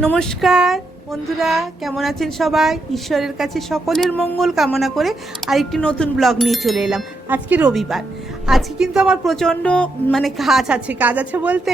নমস্কার, বন্ধুরা, কেমন আছেন সবাই? ঈশ্বরের কাছে সকলের মঙ্গল কামনা করে আরেকটি নতুন ব্লগ নিয়ে চলে এলাম। আজকে রবিবার। আজকে কিন্তু আমার প্রচণ্ড মানে কাজ আছে কাজ আছে বলতে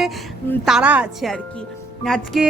তারা আছে আর কি। আজকে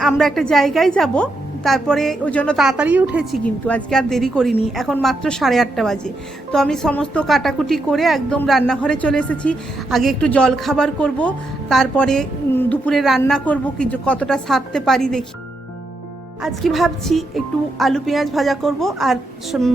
আমরা একটা জায়গায় যাব। তারপরে ওই জন্য তাড়াতাড়ি উঠেছি কিন্তু, আজকে আর দেরি করিনি। এখন মাত্র সাড়ে আটটা বাজে। তো আমি সমস্ত কাটাকুটি করে একদম রান্নাঘরে চলে এসেছি। আগে একটু জল খাবার করব, তারপরে দুপুরে রান্না করব, কি কতটা সারতে পারি দেখি। আজকে ভাবছি একটু আলু পেঁয়াজ ভাজা করব আর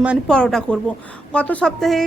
মানে পরোটা করব। গত সপ্তাহে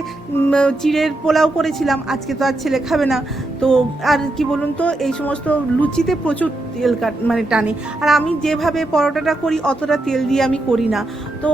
চিড়ের পোলাও করেছিলাম, আজকে তো আর ছেলে খাবে না। তো আর কি বলুন তো, এই সমস্ত লুচিতে প্রচুর তেল কাট মানে টানে। আর আমি যেভাবে পরোটাটা করি, অতটা তেল দিয়ে আমি করি না। তো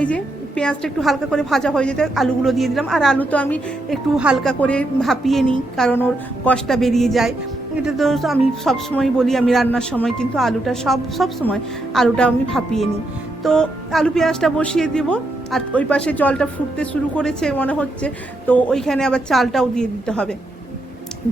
এই যে পেঁয়াজটা একটু হালকা করে ভাজা হয়ে যেতে, আলুগুলো দিয়ে দিলাম। আর আলু তো আমি একটু হালকা করে ভাপিয়ে নিই, কারণ ওর কষটা বেরিয়ে যায়। এটা তো আমি সব সময় বলি, আমি রান্নার সময় কিন্তু আলুটা সব সব সময় আলুটা আমি ভাপিয়ে নিই। তো আলু পেঁয়াজটা বসিয়ে দেবো, আর ওই পাশে জলটা ফুটতে শুরু করেছে মনে হচ্ছে, তো ওইখানে আবার চালটাও দিয়ে দিতে হবে।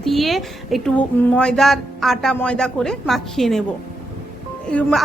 দিয়ে একটু ময়দার আটা ময়দা করে মাখিয়ে নেব।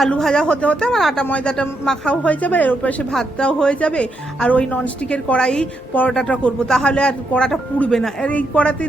আলু ভাজা হতে হতে আমার আটা ময়দাটা মাখাও হয়ে যাবে, এর পাশে ভাতটাও হয়ে যাবে, আর ওই ননস্টিকের কড়াই পরোটাটা করব। তাহলে আর কড়াটা পুড়বে না। আর এই কড়াতে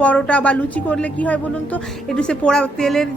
পরোটা বা লুচি করলে কি হয় বলুন তো, একটু সে পোড়া, তেলের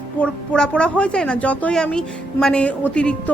পোড়া পোড়া হয়ে যায় না? যতই আমি মানে অতিরিক্ত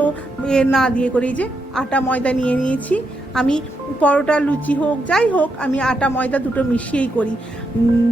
এ না দিয়ে করি যে আটা ময়দা নিয়ে নিয়েছি, আমি পরোটা, লুচি হোক, যাই হোক, আমি আটা ময়দা দুটো মিশিয়েই করি।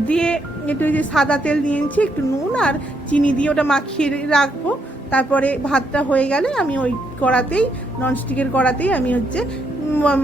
দিয়ে একটু যে সাদা তেল নিয়ে নিয়েছি, একটু নুন আর চিনি দিয়ে ওটা মাখিয়ে রাখব। তারপরে ভাতটা হয়ে গেলে আমি ওই কড়াতেই ননস্টিকের কড়াতেই আমি হচ্ছে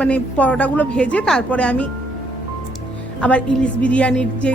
মানে পরোটাগুলো ভেজে তারপরে আমি আবার ইলিশ বিরিয়ানির যে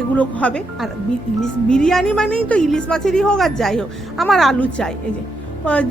এগুলো হবে। আর ইলিশ বিরিয়ানি মানেই তো ইলিশ মাছেরই হোক আর যাই হোক, আমার আলু চাই। এই যে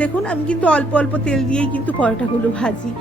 দেখুন আমি কিন্তু অল্প অল্প তেল দিয়েই কিন্তু পরোটাগুলো ভাজি।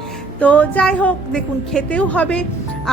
তো যাই হোক, দেখুন, খেতেও হবে।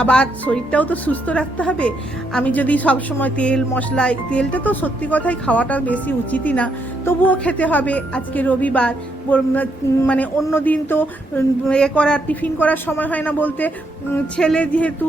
আবার শরীরটাও তো সুস্থ রাখতে হবে। আমি যদি সব সময় তেল, মশলা তেলটা তো সত্যি কথাই খাওয়াটা বেশি উচিতই না। তবুও খেতে হবে। আজকে রবিবার মানে অন্য দিন তো এ করার, টিফিন করার সময় হয় না বলতে ছেলে যেহেতু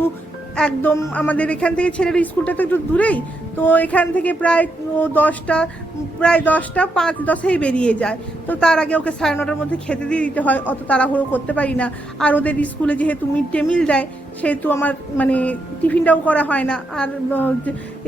একদম আমাদের এখান থেকে ছেলের স্কুলটা তো একটু দূরেই, তো এখান থেকে প্রায়, ও দশটা, প্রায় দশটা, পাঁচ দশেই বেরিয়ে যায়। তো তার আগে ওকে সাড়ে নটার মধ্যে খেতে দিয়ে দিতে হয়, অত তাড়াহুড়ো করতে পারি না। আর ওদের স্কুলে যেহেতু মিড ডে মিল দেয়, সেহেতু আমার মানে টিফিনটাও করা হয় না। আর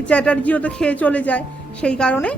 চ্যাটার্জিও তো খেয়ে চলে যায়। সেই কারণে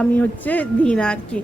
আমি হচ্ছে দিই না আর কি।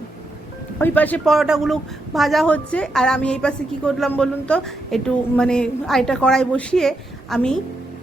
ওই পাশে পরোটাগুলো ভাজা হচ্ছে, আর আমি এই পাশে কি করলাম বলুন তো, একটু মানে আইটা কড়াই বসিয়ে আমি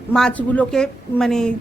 মাছগুলোকে মানে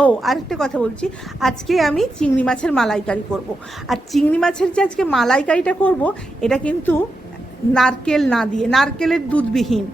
ও, আরেকটা কথা বলছি। আজকে আমি চিংড়ি মাছের মালাইকারি করব। আর চিংড়ি মাছের যে আজকে মালাইকারিটা করব, এটা কিন্তু নারকেল না দিয়ে, নারকেলের দুধবিহীন।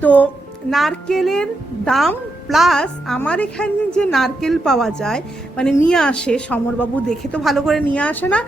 তো, নারকেলের দাম প্লাস আমার এখানে যে নারকেল পাওয়া যায় মানে নিয়ে আসে, সমরবাবু দেখে তো ভালো করে নিয়ে আসে না,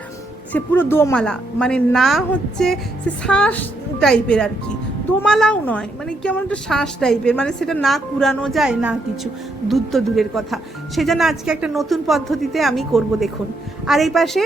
সে পুরো দোমালা। মানে না হচ্ছে, সে শ্বাস টাইপের আর কি। দোমালাও নয় মানে কেমন একটা শ্বাস টাইপের মানে সেটা না কুড়ানো যায়, না কিছু। দুধ তো দূরের কথা। সেজন্য আজকে একটা নতুন পদ্ধতিতে আমি করব, দেখুন। আর এই পাশে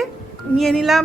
নিয়ে নিলাম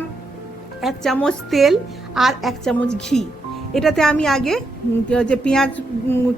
এক চামচ তেল আর এক চামচ ঘি। এটাতে আমি আগে যে পেঁয়াজ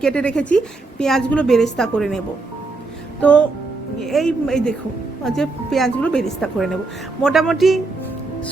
কেটে রেখেছি, পেঁয়াজগুলো বেরেস্তা করে নেব। তো এই এই দেখুন, যে পেঁয়াজগুলো বেরেস্তা করে নেব। মোটামুটি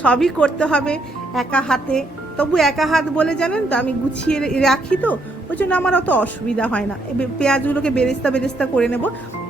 সবই করতে হবে, একা হাতে। তবু একা হাত বলে জানেন তো, আমি গুছিয়ে রাখি তো, ওই জন্য আমার অত অসুবিধা হয় না। পেঁয়াজগুলোকে বেরেস্তা বেরেস্তা করে নেব।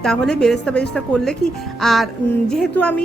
তাহলে বেরেস্তা বেরেস্তা করলে কি, আর যেহেতু আমি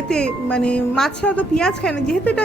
এতে মানে মাছে অত পেঁয়াজ খাই না, যেহেতু এটা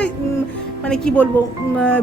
মানে কি বলব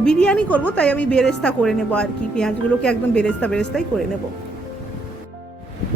বিরিয়ানি করব, তাই আমি বেরেস্তা করে নেব আর কি। পেঁয়াজগুলোকে একদম বেরেস্তা বেরেস্তাই করে নেব।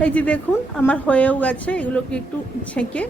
এই যে দেখুন, আমার হয়েও গেছে, এগুলোকে একটু ছেঁকে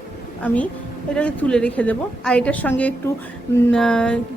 আমি এটাকে তুলে রেখে দেবো। আর এটার সঙ্গে একটু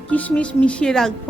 কিশমিশ মিশিয়ে রাখব।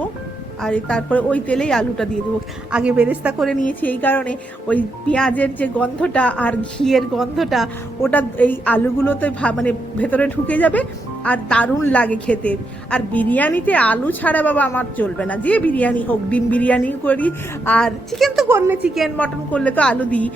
আর তারপরে ওই তেলেই আলুটা দিয়ে দেবো। আগে বেরেস্তা করে নিয়েছি এই কারণে ওই পেঁয়াজের যে গন্ধটা আর ঘিয়ের গন্ধটা, ওটা এই আলুগুলোতে মানে ভেতরে ঢুকে যাবে আর দারুণ লাগে খেতে। আর বিরিয়ানিতে আলু ছাড়া বাবা আমার চলবে না। যে বিরিয়ানি হোক, ডিম বিরিয়ানি করি আর চিকেন তো করলে চিকেন, মটন করলে তো আলু দিই।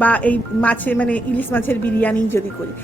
বা এই মাছের মানে ইলিশ মাছের বিরিয়ানি যদি করি।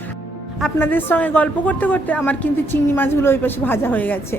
আপনাদের সঙ্গে গল্প করতে করতে আমার কিন্তু চিংড়ি মাছগুলো ওই পাশে ভাজা হয়ে গেছে।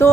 তো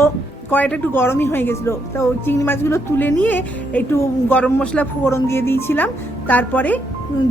কড়াইটা একটু গরমই হয়ে গেছিল। তো চিংড়ি মাছগুলো তুলে নিয়ে একটু গরম মশলা ফোড়ন দিয়ে দিয়েছিলাম। তারপরে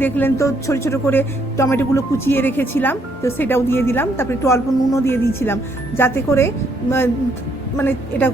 দেখলেন তো ছোট ছোট করে টমেটোগুলো কুচিয়ে রেখেছিলাম। তো সেটাও দিয়ে দিলাম। তারপরে একটু অল্প নুনও দিয়ে দিয়েছিলাম। যাতে করে মানে এটা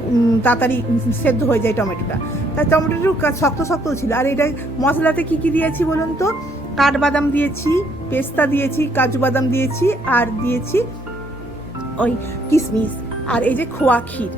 তাড়াতাড়ি সেদ্ধ হয়ে যায় টমেটোটা। তাই টমেটোটা শক্ত শক্ত ছিল। আর এটা মশলাতে কি কি দিয়েছি বলুন তো? কাঠবাদাম দিয়েছি, পেস্তা দিয়েছি, কাজু বাদাম দিয়েছি, আর দিয়েছি ওই কিশমিশ আর এই যে খোয়া ক্ষীর।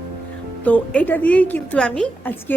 তো এটা দিয়েই কিন্তু আমি আজকে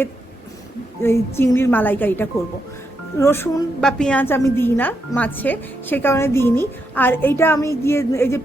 চিংড়ির মালাইকারিটা করব। রসুন বা পেঁয়াজ আমি দিই না মাছে, সে কারণে দিইনি। আর এইটা আমি দিয়ে এই যে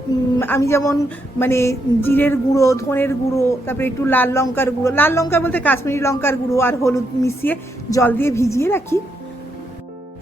আমি যেমন মানে জিরের গুঁড়ো, ধনের গুঁড়ো, তারপরে একটু লাল লঙ্কার গুঁড়ো, লাল লঙ্কা বলতে কাশ্মীরি লঙ্কার গুঁড়ো আর হলুদ মিশিয়ে জল দিয়ে ভিজিয়ে রাখি।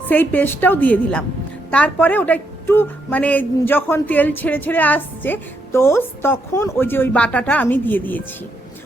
সেই পেস্টটাও দিয়ে দিলাম। তারপরে ওটা একটু মানে যখন তেল ছেড়ে ছেড়ে আসছে তো তখন ওই যে ওই বাটাটা আমি দিয়ে দিয়েছি।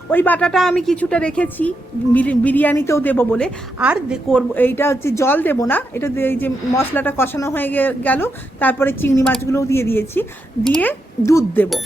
ওই বাটাটা আমি কিছুটা রেখেছি, বিরি- বিরিয়ানিতেও দেবো বলে। আর করব, এইটা হচ্ছে জল দেবো না, এটা এই যে মশলাটা কষানো হয়ে গেল, তারপরে চিংড়ি মাছগুলোও দিয়ে দিয়েছি, দিয়ে দুধ দেবো।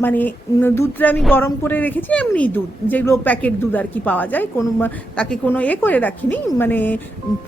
মানে দুধটা আমি গরম করে রেখেছি, এমনি দুধ, যেগুলো প্যাকেট দুধ আর কি পাওয়া যায়, কোনো তাকে কোনো এ করে রাখিনি মানে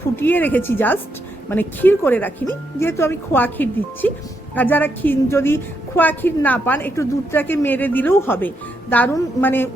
ফুটিয়ে রেখেছি জাস্ট মানে ক্ষীর করে রাখিনি, যেহেতু আমি খোয়া ক্ষীর দিচ্ছি। আর যারা ক্ষীর যদি খোয়া ক্ষীর না পান, একটু দুধটাকে মেরে দিলেও হবে। দারুণ মানে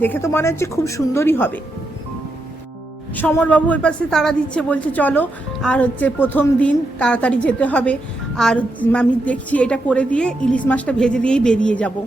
দেখে তো মনে হচ্ছে খুব সুন্দরই হবে। সমরবাবু ওই পাশে তাড়া দিচ্ছে, বলছে, চলো, আর হচ্ছে প্রথম দিন তাড়াতাড়ি যেতে হবে। আর আমি দেখছি এটা করে দিয়ে ইলিশ মাছটা ভেজে দিয়েই বেরিয়ে যাব।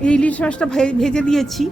এই ইলিশ মাছটা ভেজে দিয়েছি।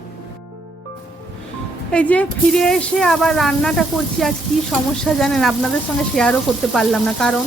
এই যে ফিরে এসে আবার রান্নাটা করছি, আজ কি সমস্যা জানেন? আপনাদের সঙ্গে শেয়ারও করতে পারলাম না। কারণ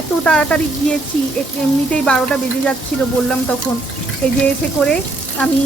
এত তাড়াতাড়ি গিয়েছি এমনিতেই বারোটা বেজে যাচ্ছিল বললাম তখন। এই যে এসে করে আমি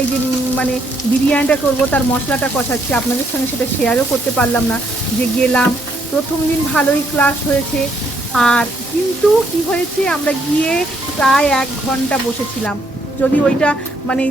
এই যে মানে বিরিয়ানিটা করব, তার মশলাটা কষাচ্ছি। আপনাদের সঙ্গে সেটা শেয়ারও করতে পারলাম না যে গেলাম। প্রথম দিন ভালোই ক্লাস হয়েছে। আর কিন্তু কি হয়েছে, আমরা গিয়ে প্রায় এক ঘণ্টা বসেছিলাম। যদি ওইটা মানে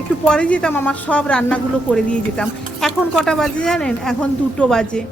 একটু পরে যেতাম, আমার সব রান্নাগুলো করে দিয়ে যেতাম। এখন কটা বাজে জানেন? এখন দুটো বাজে।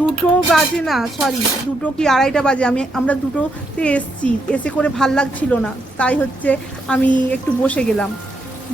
দুটো বাজে না সরি দুটো কি আড়াইটা বাজে? আমি, আমরা দুটোতে এসছি, এসে করে ভালো লাগছিল না, তাই হচ্ছে আমি একটু বসে গেলাম।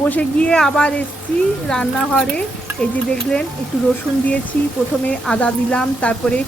বসে গিয়ে আবার এসছি রান্নাঘরে, এই যে দেখলেন, একটু রসুন দিয়েছি, প্রথমে আদা দিলাম, তারপরে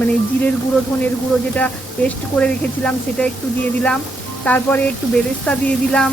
মানে জিরের গুঁড়ো, ধনের গুঁড়ো যেটা পেস্ট করে রেখেছিলাম, সেটা একটু দিয়ে দিলাম। তারপরে একটু বেরেস্তা দিয়ে দিলাম।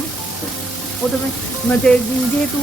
প্রথমে মানে যেহেতু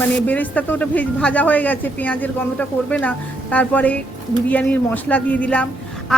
মানে বেরেস্তা তো ওটা ভেজ, ভাজা হয়ে গেছে, পেঁয়াজের গন্ধটা করবে না তারপরে বিরিয়ানির মশলা দিয়ে দিলাম।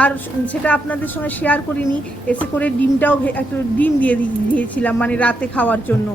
আর সেটা আপনাদের সঙ্গে শেয়ার করিনি এসে করে ডিমটাও একটু ডিম দিয়ে দিয়েছিলাম মানে রাতে খাওয়ার জন্য।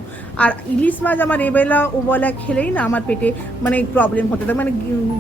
আর ইলিশ মাছ আমার এবেলা ওবেলা খেলেই না আমার পেটে মানে প্রবলেম হতে। থাকে মানে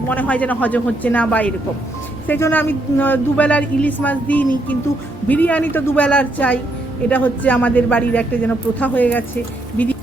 মনে হয় যেন হজম হচ্ছে না বা এরকম। সেই জন্য আমি দুবেলার ইলিশ মাছ দিইনি, কিন্তু বিরিয়ানি তো দুবেলার চাই। এটা হচ্ছে আমাদের বাড়ির একটা যেন প্রথা হয়ে গেছে। বিরি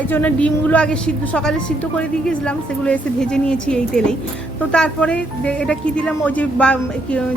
তাই জন্য ডিমগুলো আগে সিদ্ধ, সকালে সিদ্ধ করে দিয়ে গেছিলাম, সেগুলো এসে ভেজে নিয়েছি এই তেলেই। তো তারপরে এটা কি দিলাম? ওই যে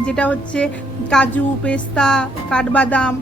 যেটা হচ্ছে কাজু, পেস্তা, কাঠবাদাম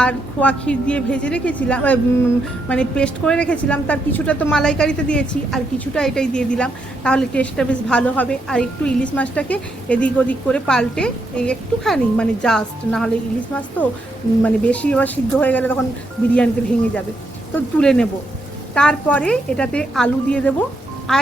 আর খোয়া ক্ষীর দিয়ে ভেজে রেখেছিলাম মানে পেস্ট করে রেখেছিলাম। তার কিছুটা তো মালাইকারিতে দিয়েছি, আর কিছুটা এটাই দিয়ে দিলাম। তাহলে টেস্টটা বেশ ভালো হবে। আর একটু ইলিশ মাছটাকে এদিক ওদিক করে পাল্টে একটুখানি মানে জাস্ট নাহলে ইলিশ মাছ তো মানে বেশি এবার সিদ্ধ হয়ে গেলে তখন বিরিয়ানিতে ভেঙে যাবে। তো তুলে নেব। তারপরে এটাতে আলু দিয়ে দেব,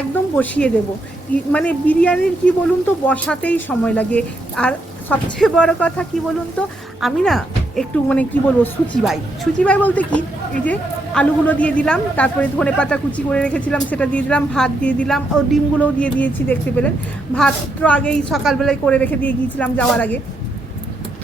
একদম বসিয়ে দেব। মানে বিরিয়ানির কি বলুন তো, বসাতেই সময় লাগে। আর সবচেয়ে বড় কথা কি বলুন তো, আমি না একটু মানে কি বলব সুচিবাই সুচিবাই বলতে কি, এই যে আলুগুলো দিয়ে দিলাম, তারপরে ধনে পাতা কুচি করে রেখেছিলাম, সেটা দিয়ে দিলাম, ভাত দিয়ে দিলাম, ও ডিমগুলোও দিয়ে দিয়েছি, দেখতে পেলেন। ভাত তো আগেই সকালবেলায় করে রেখে দিয়ে গিয়েছিলাম যাওয়ার আগে।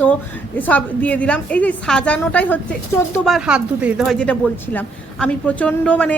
তো সব দিয়ে দিলাম। এই যে সাজানোটাই হচ্ছে চোদ্দ বার হাত ধুতে যেতে হয় যেটা বলছিলাম। আমি প্রচণ্ড মানে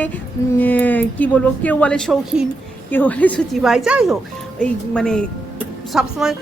কি বলব, কেউ বলে শৌখিন, কেউ বলে সুচি ভাই যাই হোক, এই মানে সবসময়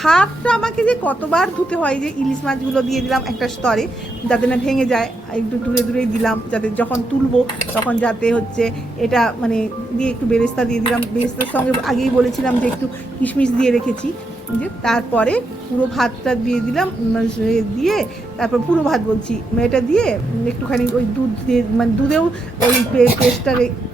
হাতটা আমাকে যে কতবার ধুতে হয় যে ইলিশ মাছগুলো দিয়ে দিলাম একটা স্তরে, যাতে না ভেঙে যায়, একটু দূরে দূরেই দিলাম, যাতে যখন তুলবো তখন যাতে হচ্ছে এটা মানে দিয়ে একটু বেরেস্তা দিয়ে দিলাম। বেরেস্তার সঙ্গে আগেই বলেছিলাম যে একটু কিশমিশ দিয়ে রেখেছি। যে তারপরে পুরো ভাতটা দিয়ে দিলাম দিয়ে তারপর পুরো ভাত বলছি এটা দিয়ে একটুখানি ওই দুধ দিয়ে মানে দুধেও ওই পেস্টটা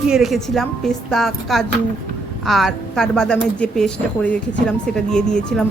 দিয়ে রেখেছিলাম, পেস্তা, কাজু আর কাঠবাদামের যে পেস্টটা করে রেখেছিলাম, সেটা দিয়ে দিয়েছিলাম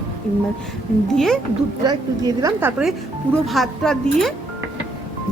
দিয়ে দুধটা একটু দিয়ে দিলাম, তারপরে পুরো ভাতটা দিয়ে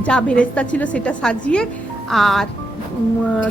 যা বেরেস্তা ছিল সেটা সাজিয়ে আর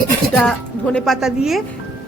কিছুটা ধনে পাতা দিয়ে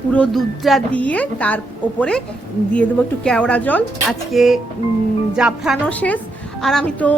পুরো দুধটা দিয়ে তার ওপরে দিয়ে দেবো একটু কেওড়া জল। আজকে জাফরানও শেষ। আর আমি তো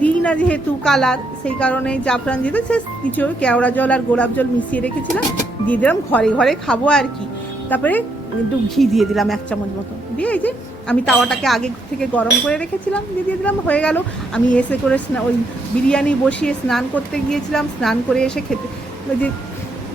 দিই না যেহেতু কালার, সেই কারণে জাফরান দিতে শেষ কিছু কেওড়া জল আর গোলাপ জল মিশিয়ে রেখেছিলাম। দিয়ে দিলাম, ঘরে ঘরে খাব আর কি। তারপরে একটু ঘি দিয়ে দিলাম এক চামচ মতো। দিয়ে এই যে আমি তাওয়াটাকে আগে থেকে গরম করে রেখেছিলাম, দিয়ে দিয়ে দিলাম, হয়ে গেল। আমি এসে করে ওই বিরিয়ানি বসিয়ে স্নান করতে গিয়েছিলাম। স্নান করে এসে খেতে, ওই যে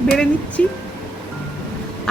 বেড়ে নিচ্ছি।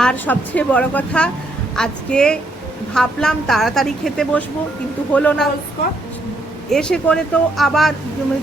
আর সবচেয়ে বড় কথা, আজকে ভাবলাম তাড়াতাড়ি খেতে বসবো, কিন্তু হলো না। এসে করে তো আবার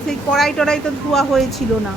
সেই কড়াই টড়াই তো ধোয়া হয়েছিল না,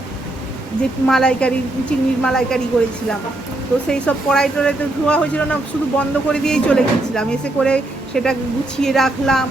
যে মালাইকারি, চিংড়ির মালাইকারি করেছিলাম। তো সেই সব কড়াই টড়াই তো ধোয়া হয়েছিল না, শুধু বন্ধ করে দিয়েই চলে গেছিলাম। এসে করে সেটা গুছিয়ে রাখলাম।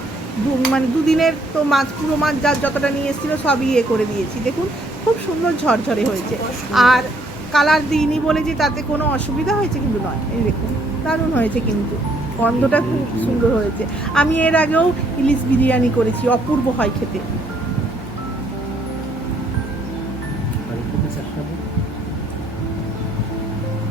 মানে দুদিনের তো মাছ, পুরো মাছ যা যতটা নিয়ে এসেছিল সবই ইয়ে করে দিয়েছি। দেখুন, খুব সুন্দর ঝরঝরে হয়েছে। আর কালার দিইনি বলে যে তাতে কোনো অসুবিধা হয়েছে কিন্তু নয়। এই দেখুন দারুণ হয়েছে কিন্তু। গন্ধটা খুব সুন্দর হয়েছে। আমি এর আগেও ইলিশ বিরিয়ানি করেছি অপূর্ব হয় খেতে।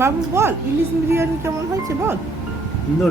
বাবু বল ইলিশ বিরিয়ানি কেমন হয়েছে বল? সুন্দর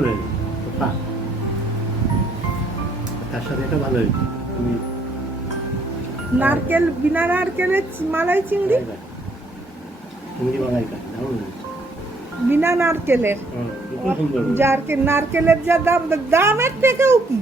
তার সাথে এটা ভালো হয়েছে। নারকেল বিনা নারকেলের মালাই চিংড়ি? বিনা নারকেলের। যারকে নারকেলের যা দাম দামের থেকেও কি?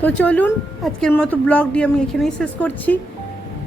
তো চলুন আজকের মতো ব্লগটি আমি এখানেই শেষ করছি।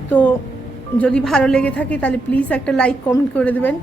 তো যদি ভালো লেগে থাকে তাহলে প্লিজ একটা লাইক কমেন্ট করে দেবেন।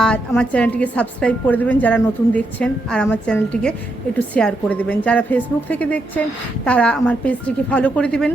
আর আমার চ্যানেলটিকে সাবস্ক্রাইব করে দেবেন যারা নতুন দেখছেন। আর আমার চ্যানেলটিকে একটু শেয়ার করে দেবেন। যারা ফেসবুক থেকে দেখছেন তারা আমার পেজটিকে ফলো করে দেবেন।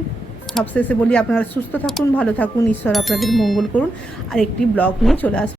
সবশেষে বলি, আপনারা সুস্থ থাকুন, ভালো থাকুন। ঈশ্বর আপনাদের মঙ্গল করুন। আর একটি ব্লগ নিয়ে চলে আসুন